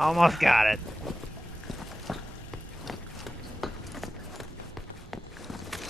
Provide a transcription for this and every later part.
Almost got it.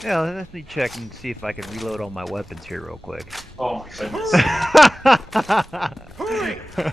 Yeah, let me check and see if I can reload all my weapons here real quick. Oh my goodness. Hurry!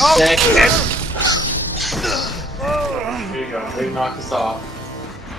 oh Dang shit! Here you go. They knocked us off.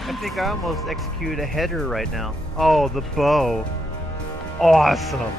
I think I almost executed a header right now. Oh, the bow. Awesome.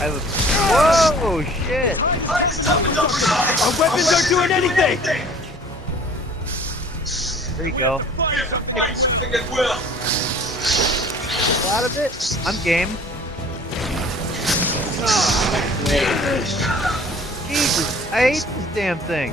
I was. Whoa, shit! Our weapons aren't doing anything! There you go. Out of it. I'm game. Jesus, I hate this damn thing.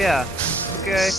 Yeah. Okay.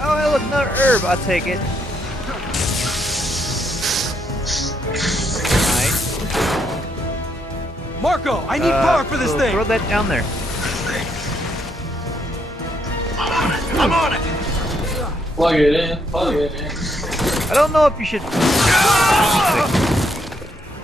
Oh, hey, look, another herb. I'll take it. Nice. Marco, I need Uh, power for this thing! Throw that down there. I'm on it! I'm on it! Plug it in. Plug it in. I don't know if you should.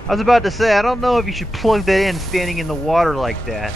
I was about to say, I don't know if you should plug that in standing in the water like that.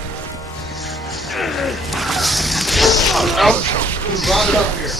Oh, brought it up here?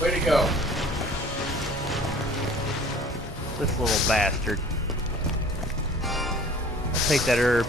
Way to go. This little bastard. I'll take that herb.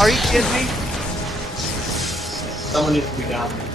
Are you kidding me? Someone needs to be down.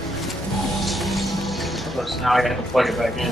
Course, now I have to plug it back in.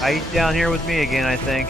Ah, he's down here with me again, I think.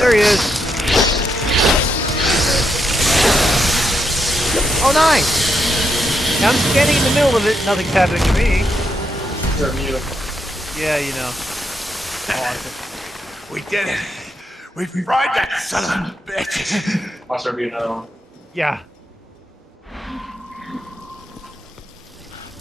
There he is. Oh, nice! Now I'm standing in the middle of it. Nothing's happening to me. You're mute. Yeah, you know. Awesome. We did it! We fried that son of a bitch! Watch there be another one. Yeah.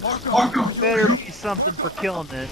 Marco! Better be something for killing this.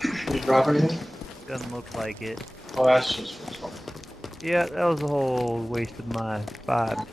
Did you drop anything? Doesn't look like it. Oh, that's just for fun. Yeah, that was a whole waste of my vibe.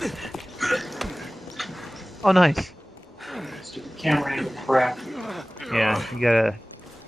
Oh, nice. Stupid camera angle crap. Yeah, you gotta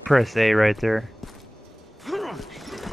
press A right there.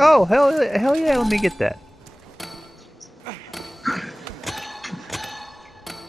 Oh, hell, hell yeah, let me get that.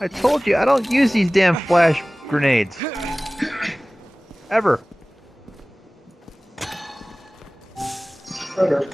I told you, I don't use these damn flash grenades. Ever. Okay.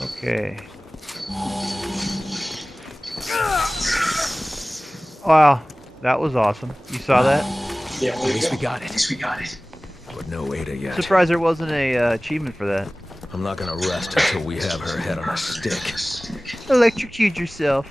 Okay. Wow, that was awesome. You saw that? Yeah, At least we we got it. At least we got it. But no Ada yet. Surprised there wasn't a uh, achievement for that. I'm not gonna rest until we have her head on a stick. Electrocute yourself.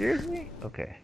Seriously? Okay.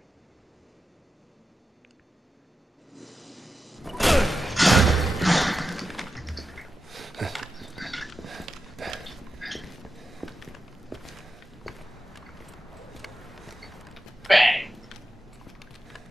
Bang!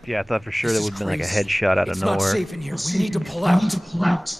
Yeah, I thought for sure that would have been like a headshot out of nowhere. It's not nowhere. safe in here. We need to pull out. To pull out.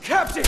Captain!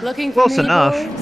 Looking for Close me, enough. boys?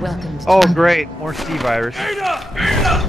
Welcome to Oh, great. More Steve virus. Ada! Ada!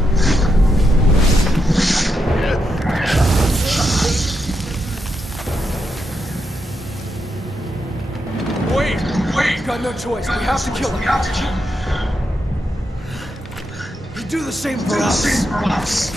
Wait! Wait! We've got no choice. We have to kill him. We have to kill him. You do the same for us.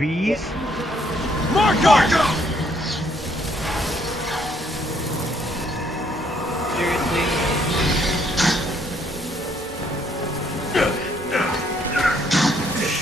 Bees? Marco! Marco! Seriously?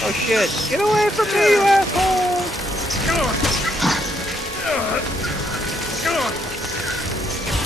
Oh shit! Get away from me, you asshole!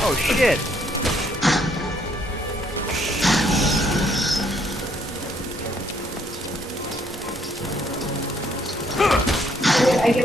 Oh shit!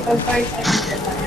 I get both. I can get that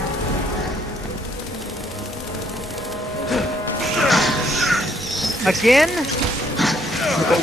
now. Again?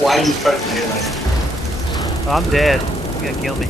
Why you try to do that? Oh, I'm dead. He's gonna kill me.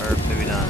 Or maybe not.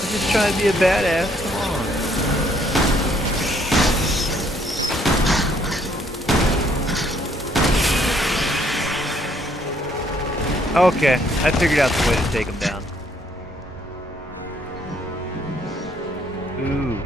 I'm just trying to be a badass. Okay, I figured out the way to take him down. Ooh.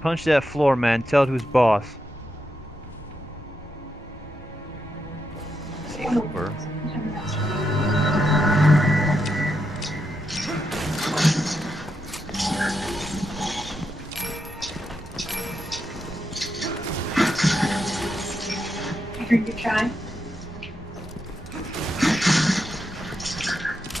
Punch that floor, man. Tell it who's boss.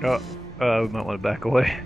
Oh, uh, we might want to back away.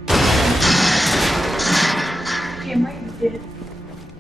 Damn right you did.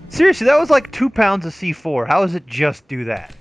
Seriously, that was like two pounds of C4. How does it just do that?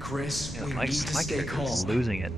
Chris, know, we need to my stay calm. losing it.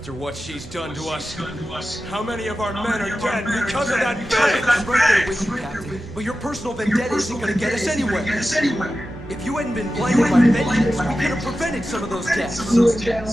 After what she's done to us, how many of our men are dead because of that bitch? I'm right there with Captain. But your personal vendetta isn't gonna get us anywhere. If you hadn't been blinded by vengeance, we could have prevented some of those deaths. You were jail.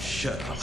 Shut up.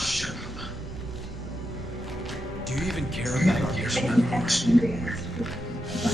Do you even care about our mission And anymore? action grades.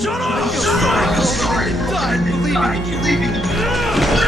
Shut I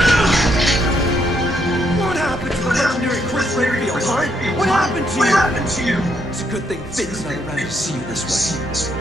up! Legendary Chris Redfield, huh? What happened to you? It's a good thing Finn's not around to see you this way.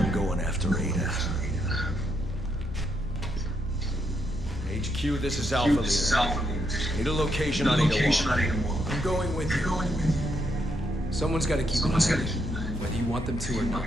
I'm going after Ada. HQ, this is Alpha Leader. Need a location on Ada Wong. I'm going with you. Someone's got to keep an eye on you, whether you want them to or not.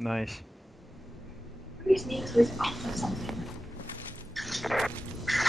Nice. Please need to listen off or something.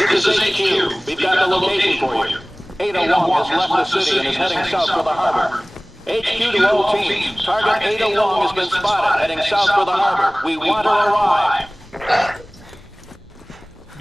This is HQ. We've got the location for you. Ada Wong oh has left the city and is heading south for the harbor. HQ to all teams. Target Ada Wong oh oh has been spotted heading south for the harbor. We want her alive.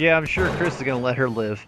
Yeah, I'm sure Chris is gonna let her live.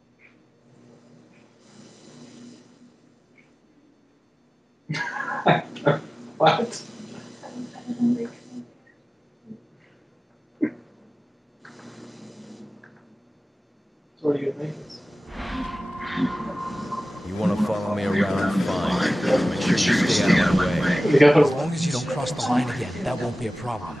You want to follow me around? Fine. Make sure you stay out of my way. We go As long as you don't cross the line again, that won't be a problem.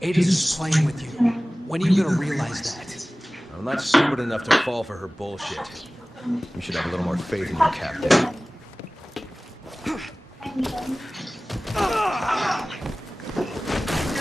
Ada's just playing with you. When are you gonna realize that? I'm not stupid enough to fall for her bullshit. You should have a little more faith in your captain. Your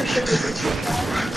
sugars are too high.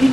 You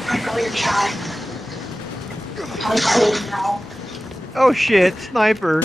Oh shit, sniper.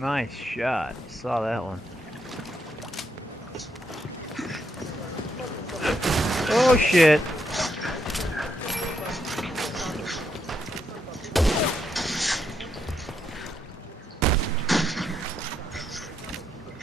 Nice shot. Saw that one. Oh shit.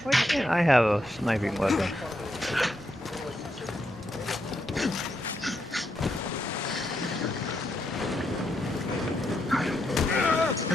Why can't I have a sniping weapon?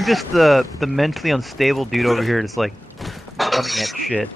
I'm just the the mentally unstable dude over here, just like running at shit.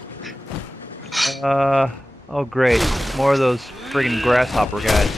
Uh oh, great, more of those friggin' grasshopper guys.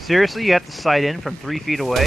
Seriously, you have to sight in from three feet away?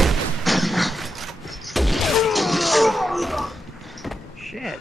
Shit.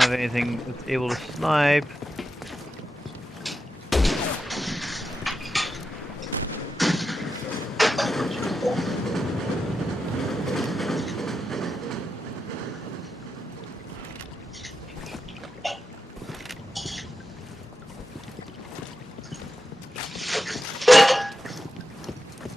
Don't have anything that's able to snipe.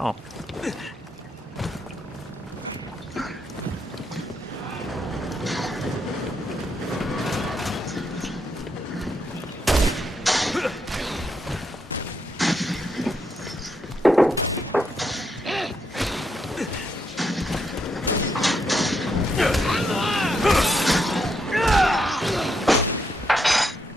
Oh.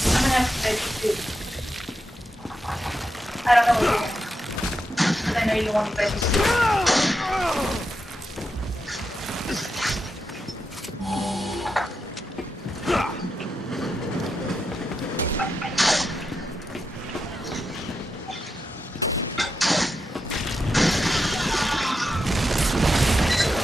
I'm gonna have to fight you too. I don't know what you're doing. But I know you want to fight me too.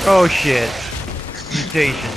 Oh shit. Mutation.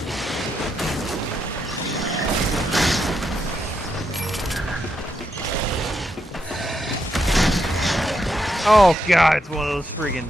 Oh god, it's one of those friggin'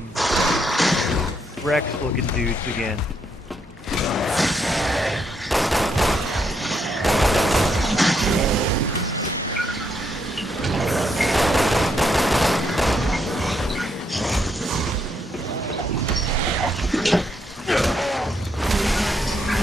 Rex looking dudes again.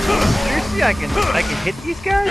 Seriously, I can I can hit these guys?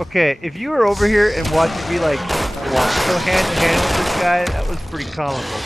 Okay, if you were over here and watching me like so hand in hand with this guy, that was pretty comical.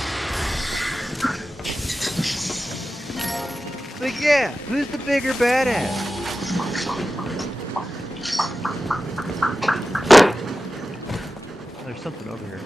But yeah, who's the bigger badass? There's something over here.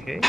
Okay.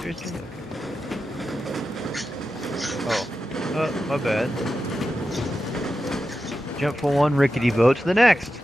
Seriously? Okay. Oh. Uh, my bad. Jump from one rickety boat to the next.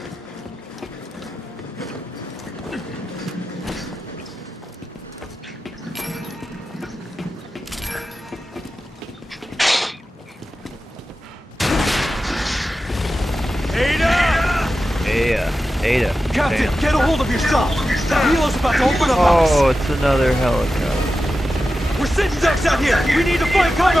Ada! Ada. Ada. Captain, Damn. get a hold of yourself! The helo's about to open up! Oh, it's another helicopter. We're sitting ducks out here! We need to find cover!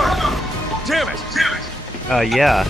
Damn it. Damn it! Uh, yeah.